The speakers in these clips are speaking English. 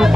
We're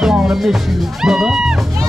gonna miss you, brother.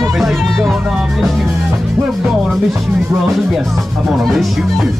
We're gonna miss you. We're gonna miss you, brother. Yes, I'm gonna miss you, too.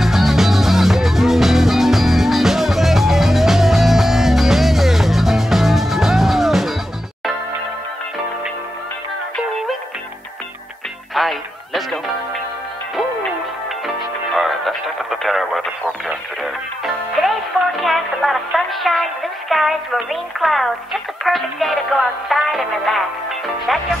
That's your.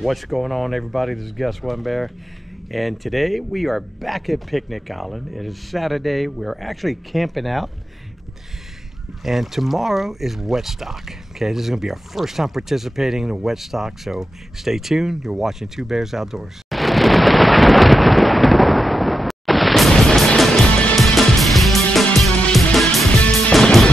What's going on, everybody? This is Gus One Bear, and today we are back at Picnic Island. It is Saturday. We're actually camping out, and tomorrow is Wetstock. Okay, this is going to be our first time participating in the Wetstock, so stay tuned. You're watching Two Bears Outdoors.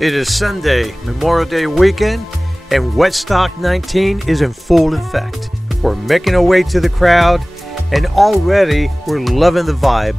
It is Sunday, Memorial Day weekend, and Wetstock 19 is in full effect. We're making our way to the crowd, and already we're loving the vibe.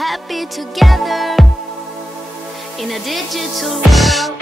Happy together in a digital world.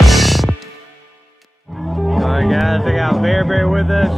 Alright guys, I got Bear Bear with us.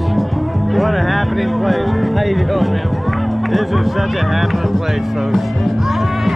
What a happening place. How you doing, man? This is such a happening place, folks.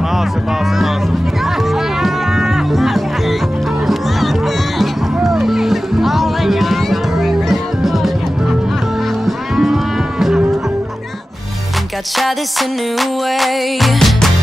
Awesome, awesome, awesome. think I'd try this a new way.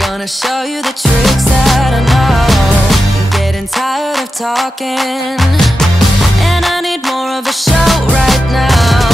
Gonna show you the tricks that I know. I'm getting tired of talking, and I need more of a show right now.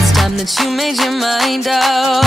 It's time that you made your mind up.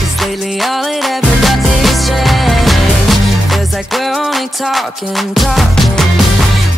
Cause lately all it ever does is change. Feels like we're only talking, talking.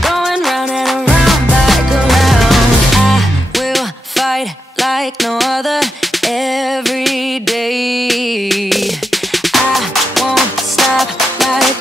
Going round and around, back around. I will fight like no other every day.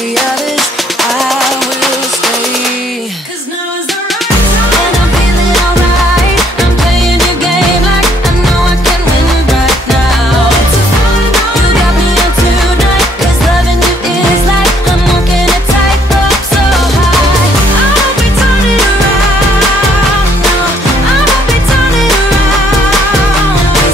The others.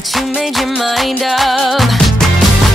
That you made your mind up.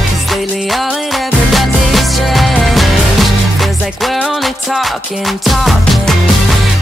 Cause lately all it ever does is change. Feels like we're only talking, talking.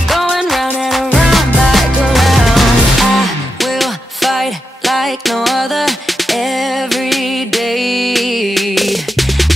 Going round and around, back around. I will fight like no other every day.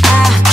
I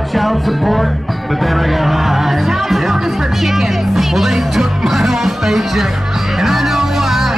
got child support, but then I got high. Child support is for chickens. Well, they took my whole paycheck, and I know why.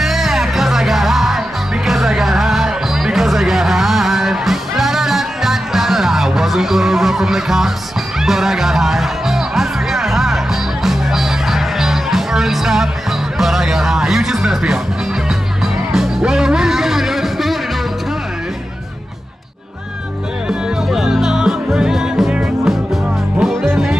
Yeah, cause I got high, because I got high, because I got high. Da, da, da, da, da, da. I wasn't gonna run from the cops, but I got high. I got high. Burn stop, but I got high. You just messed me up. Well,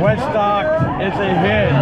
Woodstock is a hit.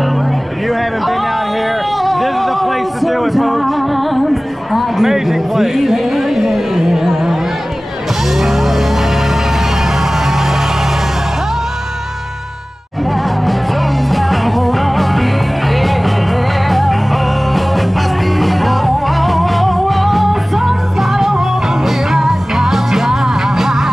If you haven't been out here, this is the place to do it, folks. Amazing place.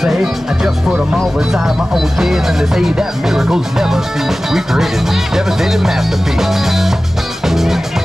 Say? I just put them all inside my own kid and they say that miracles never cease. We created devastating masterpiece.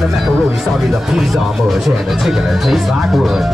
The macaroni soggy, the peas are mush, and the chicken it tastes like wood.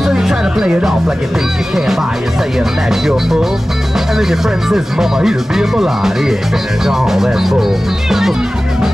So you try to play it off like you think you can't buy it, saying that you're full. And then your friend says, Mama, be a ballad. He ain't finished all that full.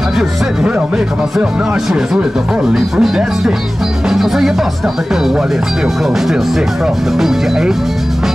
I'm just sitting here making myself nauseous with the fully food that stinks. So you bust out the door while it's still closed, still sick from the food you ate.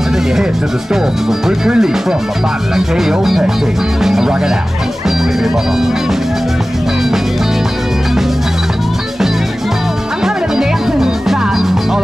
And then you head to the store for some quick relief from a bottle of Kaopectate. Rock it out. Baby, mama.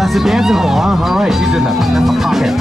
That's a dancing hole, huh? All right, she's in the, that's a pocket.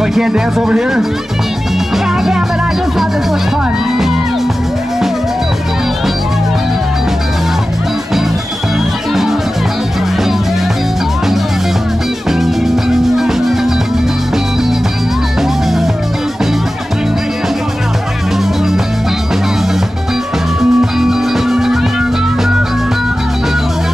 Oh, you can't dance over here? Yeah, I can, but I just thought this was fun.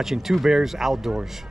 Watching Two Bears Outdoors.